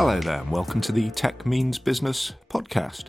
Hello there, and welcome to the Tech Means Business podcast.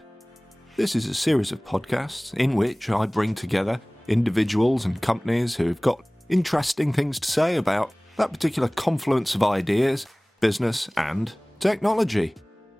This is a series of podcasts in which I bring together individuals and companies who've got interesting things to say about that particular confluence of ideas, business, and technology.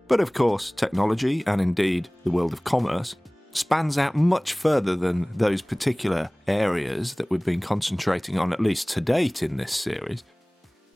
But of course, technology, and indeed the world of commerce, spans out much further than those particular areas that we've been concentrating on, at least to date in this series.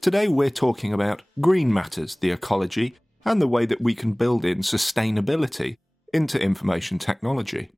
Today, we're talking about green matters, the ecology, and the way that we can build in sustainability into information technology.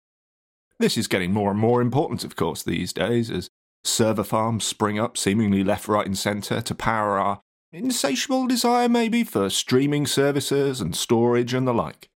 This is getting more and more important, of course, these days as server farms spring up seemingly left, right, and centre to power our insatiable desire, maybe, for streaming services and storage and the like.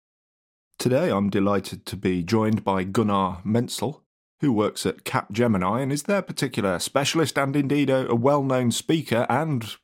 Today, I'm delighted to be joined by Gunnar Menzel, who works at Capgemini and is their particular specialist and indeed a, well known speaker and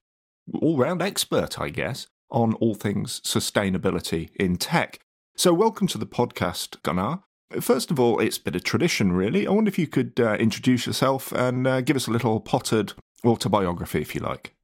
all round expert, I guess, on all things sustainability in tech. So, welcome to the podcast, Gunnar. First of all, it's a bit of tradition, really. I wonder if you could uh, introduce yourself and uh, give us a little potted autobiography, if you like.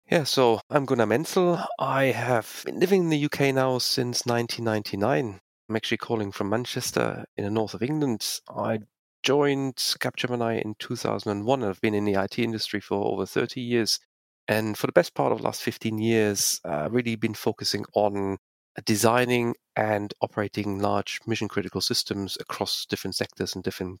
Yeah, so I'm Gunnar Menzel. I have been living in the UK now since 1999. I'm actually calling from Manchester in the north of England. I joined Capgemini in 2001 I've been in the IT industry for over 30 years. And for the best part of the last 15 years, uh, really been focusing on designing and operating large mission critical systems across different sectors and different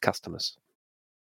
customers.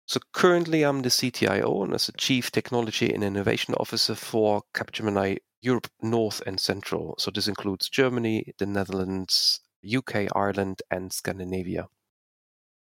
So currently, I'm the CTIO and as a Chief Technology and Innovation Officer for Capgemini Europe North and Central. So this includes Germany, the Netherlands, UK, Ireland, and Scandinavia.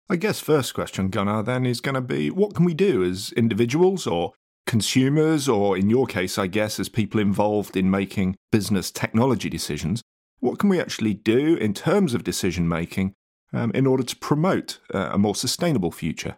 I guess first question, Gunnar, then is going to be what can we do as individuals or consumers, or in your case, I guess, as people involved in making business technology decisions? What can we actually do in terms of decision making um, in order to promote uh, a more sustainable future?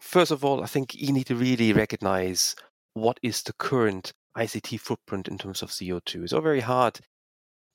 First of all, I think you need to really recognize what is the current ICT footprint in terms of CO2. It's all very hard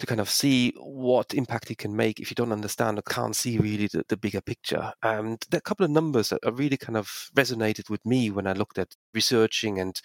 to kind of see what impact it can make if you don't understand or can't see really the, the bigger picture. And there are a couple of numbers that really kind of resonated with me when I looked at researching and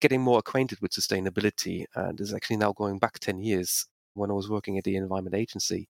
getting more acquainted with sustainability. And this is actually now going back 10 years when I was working at the Environment Agency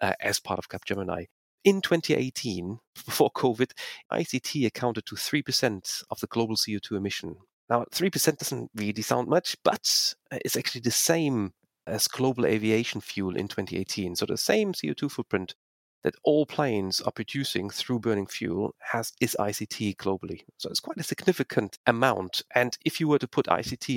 uh, as part of Capgemini. In 2018, before COVID, ICT accounted to 3% of the global CO2 emission. Now, 3% doesn't really sound much, but uh, it's actually the same as global aviation fuel in 2018. So the same CO2 footprint that all planes are producing through burning fuel has is ICT globally. So it's quite a significant amount. And if you were to put ICT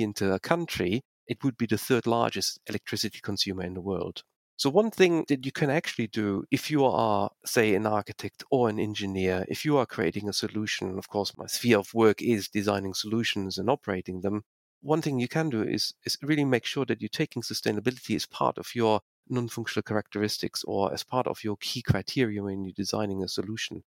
into a country, it would be the third largest electricity consumer in the world. So one thing that you can actually do if you are, say, an architect or an engineer, if you are creating a solution, of course, my sphere of work is designing solutions and operating them one thing you can do is is really make sure that you're taking sustainability as part of your non-functional characteristics or as part of your key criteria when you're designing a solution.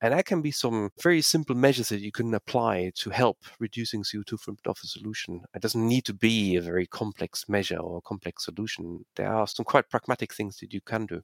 And that can be some very simple measures that you can apply to help reducing CO2 footprint of a solution. It doesn't need to be a very complex measure or complex solution. There are some quite pragmatic things that you can do.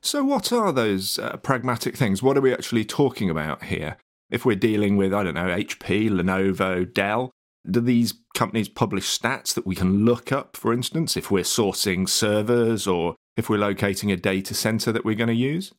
So, what are those uh, pragmatic things? What are we actually talking about here? If we're dealing with, I don't know, HP, Lenovo, Dell, do these companies publish stats that we can look up, for instance, if we're sourcing servers or if we're locating a data center that we're going to use?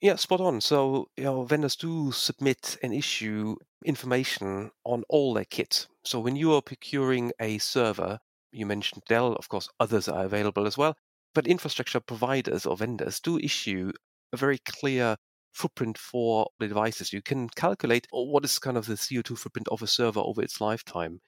Yeah, spot on. So, you know, vendors do submit and issue information on all their kit. So, when you are procuring a server, you mentioned Dell, of course, others are available as well. But infrastructure providers or vendors do issue a very clear footprint for the devices. You can calculate what is kind of the CO2 footprint of a server over its lifetime.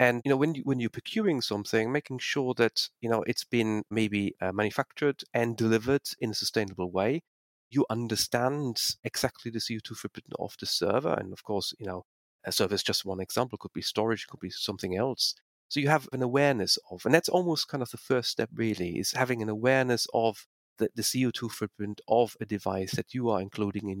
And you know when you, when you're procuring something, making sure that you know it's been maybe uh, manufactured and delivered in a sustainable way. You understand exactly the CO2 footprint of the server, and of course, you know a server is just one example. Could be storage, could be something else. So you have an awareness of, and that's almost kind of the first step. Really, is having an awareness of the, the CO2 footprint of a device that you are including in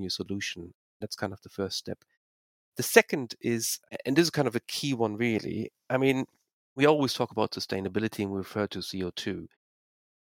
your solution. That's kind of the first step. The second is, and this is kind of a key one really. I mean, we always talk about sustainability and we refer to CO2.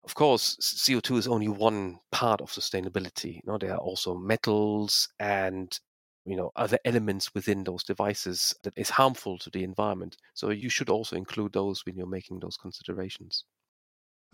Of course, CO2 is only one part of sustainability. You know, there are also metals and you know other elements within those devices that is harmful to the environment. So you should also include those when you're making those considerations.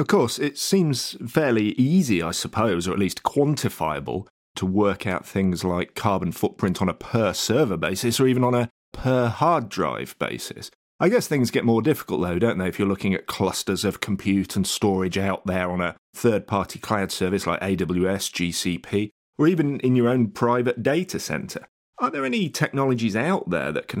Of course, it seems fairly easy, I suppose, or at least quantifiable, to work out things like carbon footprint on a per server basis or even on a per hard drive basis. I guess things get more difficult though, don't they, if you're looking at clusters of compute and storage out there on a third party cloud service like AWS, GCP, or even in your own private data center. Are there any technologies out there that can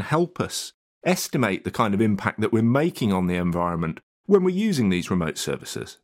help us estimate the kind of impact that we're making on the environment when we're using these remote services?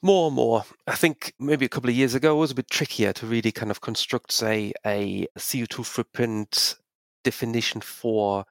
More and more. I think maybe a couple of years ago it was a bit trickier to really kind of construct, say, a CO2 footprint definition for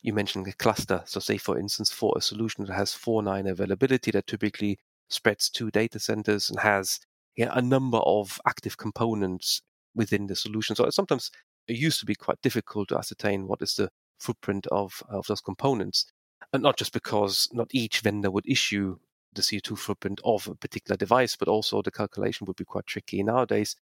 you mentioned a cluster. So say for instance, for a solution that has four nine availability that typically spreads two data centers and has a number of active components within the solution. So sometimes it used to be quite difficult to ascertain what is the footprint of, of those components. And not just because not each vendor would issue the CO2 footprint of a particular device, but also the calculation would be quite tricky. Nowadays,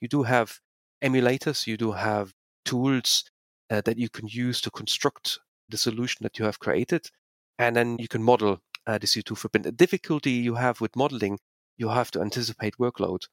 you do have emulators, you do have tools uh, that you can use to construct the solution that you have created, and then you can model uh, the CO2 footprint. The difficulty you have with modeling, you have to anticipate workload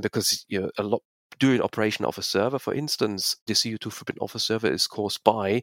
because you know, a lot during operation of a server, for instance, the CO2 footprint of a server is caused by,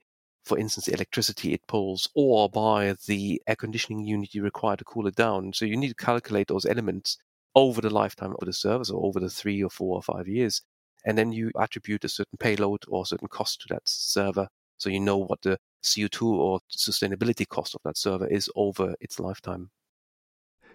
for instance, the electricity it pulls or by the air conditioning unit you require to cool it down. So you need to calculate those elements over the lifetime of the server, so over the three or four or five years. And then you attribute a certain payload or a certain cost to that server. So you know what the CO2 or sustainability cost of that server is over its lifetime.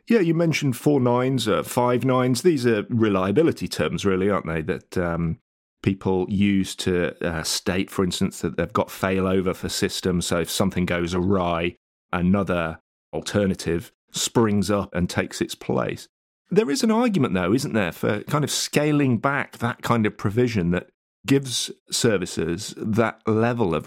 Yeah, you mentioned four nines, uh, five nines. These are reliability terms, really, aren't they? That um, people use to uh, state, for instance, that they've got failover for systems. So if something goes awry, another alternative springs up and takes its place. There is an argument, though, isn't there, for kind of scaling back that kind of provision that gives services that level of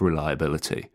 reliability.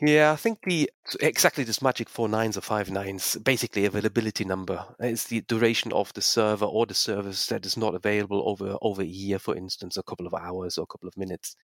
Yeah, I think the exactly this magic four nines or five nines, basically availability number, is the duration of the server or the service that is not available over over a year, for instance, a couple of hours or a couple of minutes.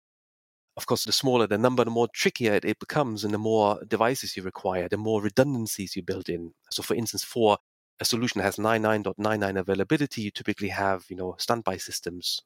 Of course, the smaller the number, the more trickier it becomes, and the more devices you require, the more redundancies you build in. So, for instance, for a solution that has 99.99 availability, you typically have you know standby systems.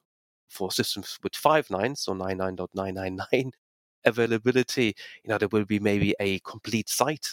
For systems with five nines, so 99.999, availability, you know, there will be maybe a complete site,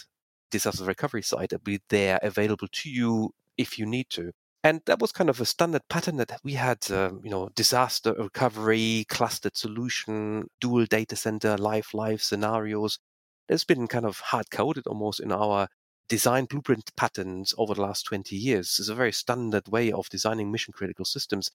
disaster recovery site that will be there available to you if you need to. And that was kind of a standard pattern that we had, um, you know, disaster recovery, clustered solution, dual data center, live, live scenarios. There's been kind of hard coded almost in our design blueprint patterns over the last 20 years. It's a very standard way of designing mission critical systems.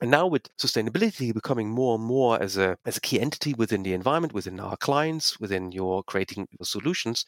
And now with sustainability becoming more and more as a as a key entity within the environment, within our clients, within your creating your solutions,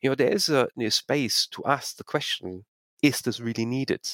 you know, there is a, space to ask the question, is this really needed?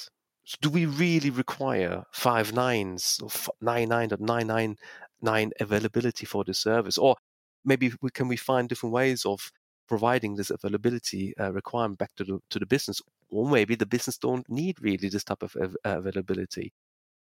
So do we really require five nines or nine nine nine nine nine availability for the service? Or maybe we, can we find different ways of providing this availability uh, requirement back to the to the business? Or maybe the business don't need really this type of av- availability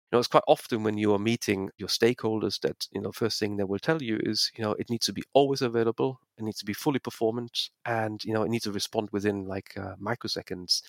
you know, it's quite often when you are meeting your stakeholders that, you know, first thing they will tell you is, you know, it needs to be always available, it needs to be fully performant, and, you know, it needs to respond within like uh, microseconds.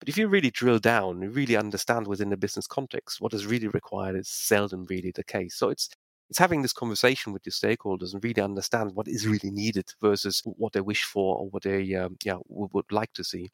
But if you really drill down, you really understand within the business context, what is really required is seldom really the case. So it's it's having this conversation with your stakeholders and really understand what is really needed versus what they wish for or what they um, yeah would, would like to see.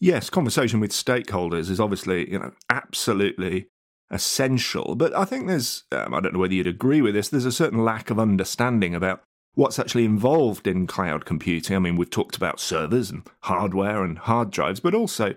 Yes, conversation with stakeholders is obviously you know absolutely essential. But I think there's, um, I don't know whether you'd agree with this, there's a certain lack of understanding about what's actually involved in cloud computing. I mean, we've talked about servers and hardware and hard drives, but also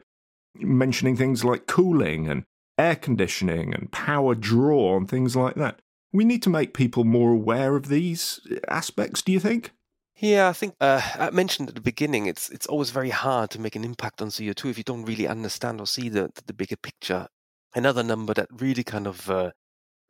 mentioning things like cooling and air conditioning and power draw and things like that. We need to make people more aware of these aspects, do you think? Yeah, I think uh, I mentioned at the beginning, it's it's always very hard to make an impact on CO2 if you don't really understand or see the the bigger picture another number that really kind of uh,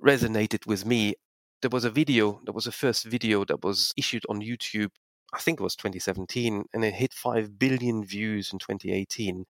resonated with me. There was a video, there was a first video that was issued on YouTube, I think it was 2017, and it hit 5 billion views in 2018.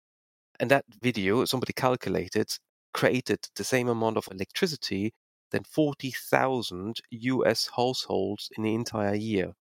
And that video, somebody calculated, created the same amount of electricity than 40,000 US households in the entire year.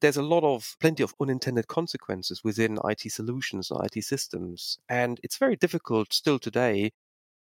there's a lot of plenty of unintended consequences within IT solutions IT systems. And it's very difficult still today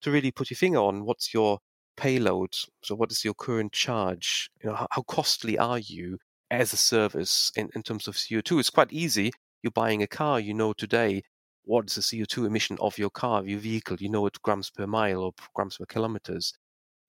to really put your finger on what's your payload. So what is your current charge? You know, how, how costly are you as a service in, in terms of CO2? It's quite easy. You're buying a car, you know today what is the CO2 emission of your car, of your vehicle. You know it grams per mile or grams per kilometers.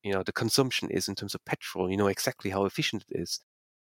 You know, the consumption is in terms of petrol. You know exactly how efficient it is.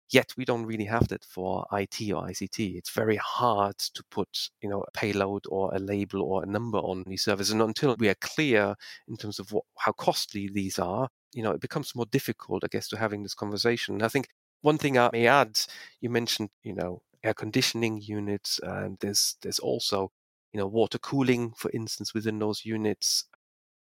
Yet we don't really have that for IT or ICT. It's very hard to put, you know, a payload or a label or a number on these services. And until we are clear in terms of what, how costly these are, you know, it becomes more difficult, I guess, to having this conversation. And I think one thing I may add, you mentioned, you know, air conditioning units, and there's there's also, you know, water cooling, for instance, within those units.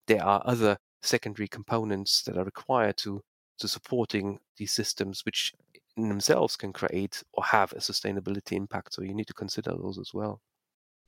There are other secondary components that are required to to supporting these systems, which themselves can create or have a sustainability impact. So you need to consider those as well.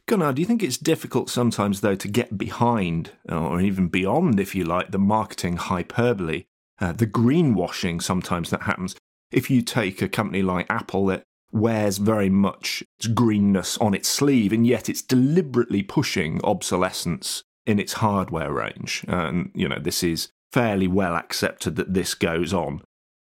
Gunnar, do you think it's difficult sometimes, though, to get behind, or even beyond, if you like, the marketing hyperbole, uh, the greenwashing sometimes that happens? If you take a company like Apple that wears very much its greenness on its sleeve, and yet it's deliberately pushing obsolescence in its hardware range. And, you know, this is fairly well accepted that this goes on.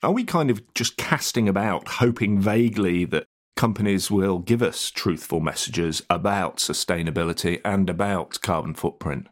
Are we kind of just casting about, hoping vaguely that companies will give us truthful messages about sustainability and about carbon footprint?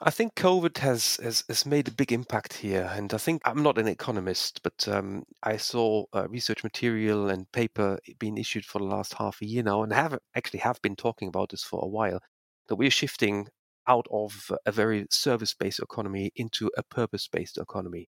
I think COVID has, has, has made a big impact here, and I think I'm not an economist, but um, I saw uh, research material and paper being issued for the last half a year now, and have actually have been talking about this for a while. That we're shifting out of a very service-based economy into a purpose-based economy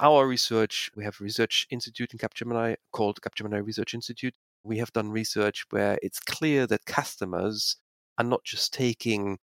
our research, we have a research institute in Capgemini called Capgemini Research Institute. We have done research where it's clear that customers are not just taking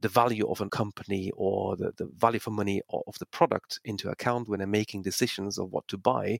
the value of a company or the, the value for money of the product into account when they're making decisions of what to buy.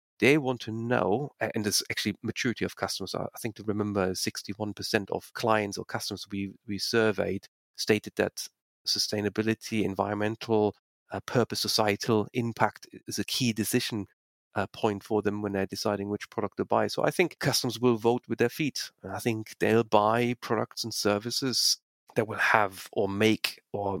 They want to know, and there's actually maturity of customers. I think to remember 61% of clients or customers we, we surveyed stated that sustainability, environmental uh, purpose, societal impact is a key decision uh, point for them when they're deciding which product to buy. So I think customers will vote with their feet. I think they'll buy products and services that will have or make or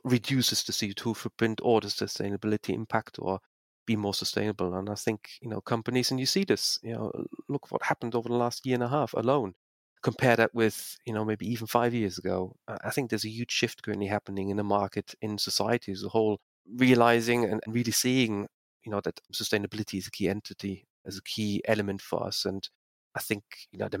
reduces the CO2 footprint or the sustainability impact or be more sustainable. And I think, you know, companies, and you see this, you know, look what happened over the last year and a half alone. Compare that with, you know, maybe even five years ago. I think there's a huge shift currently happening in the market, in society as a whole, realizing and really seeing, you know, that sustainability is a key entity, as a key element for us. And I think, you know, there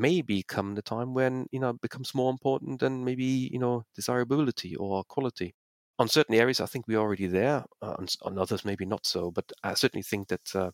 may become the time when, you know, it becomes more important than maybe, you know, desirability or quality. On certain areas, I think we're already there. Uh, on, on, others, maybe not so. But I certainly think that uh,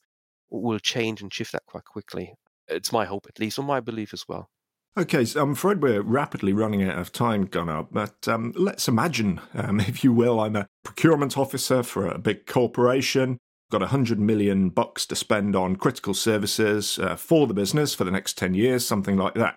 will change and shift that quite quickly. It's my hope, at least, or my belief as well. Okay, so I'm afraid we're rapidly running out of time, Gunnar, but um, let's imagine, um, if you will, I'm a procurement officer for a big corporation, got 100 million bucks to spend on critical services uh, for the business for the next 10 years, something like that.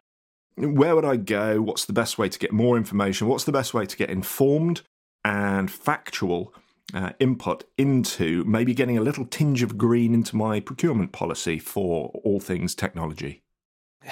Where would I go? What's the best way to get more information? What's the best way to get informed and factual uh, input into maybe getting a little tinge of green into my procurement policy for all things technology?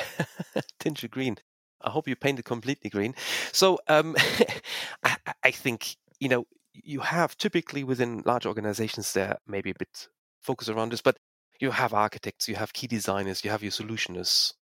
tinge of green. I hope you painted completely green. So um, I, I, think you know you have typically within large organizations there maybe a bit focus around this, but you have architects, you have key designers, you have your solutionists.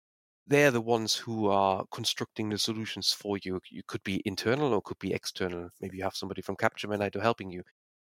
They're the ones who are constructing the solutions for you. You could be internal or could be external. Maybe you have somebody from Capgemini to helping you.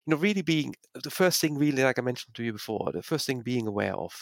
You know, really being uh, the first thing, really, like I mentioned to you before, the first thing being aware of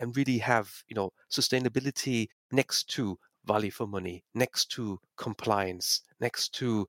and really have you know sustainability next to value for money, next to compliance, next to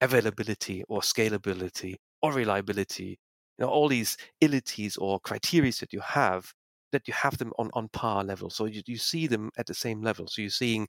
availability or scalability or reliability. You know, all these ilities or criteria that you have, that you have them on, on par level. So you, you see them at the same level. So you're seeing,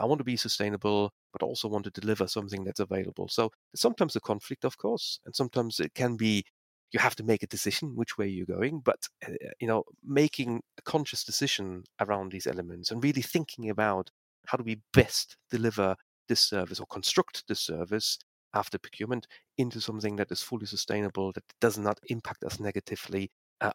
I want to be sustainable, but also want to deliver something that's available. So sometimes a conflict, of course, and sometimes it can be you have to make a decision which way you're going but uh, you know making a conscious decision around these elements and really thinking about how do we best deliver this service or construct this service after procurement into something that is fully sustainable that does not impact us negatively uh,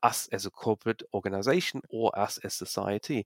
us as a corporate organization or us as society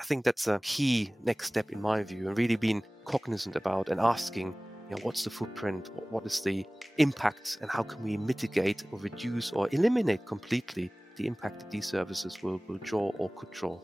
I think that's a key next step in my view, and really being cognizant about and asking, you know, what's the footprint, what is the impact, and how can we mitigate or reduce or eliminate completely the impact that these services will, will draw or could draw.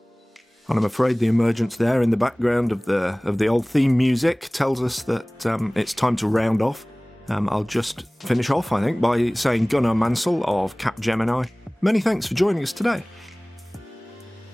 And I'm afraid the emergence there in the background of the of the old theme music tells us that um, it's time to round off. Um, I'll just finish off, I think, by saying Gunnar Menzel of Capgemini. Many thanks for joining us today.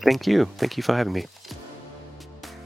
Thank you. Thank you for having me.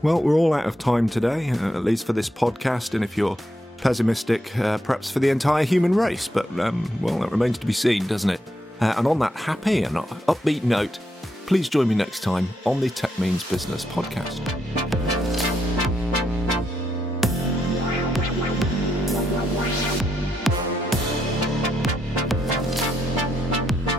Well, we're all out of time today, uh, at least for this podcast, and if you're pessimistic, uh, perhaps for the entire human race, but, um, well, that remains to be seen, doesn't it? Uh, and on that happy and upbeat note, please join me next time on the Tech Means Business podcast.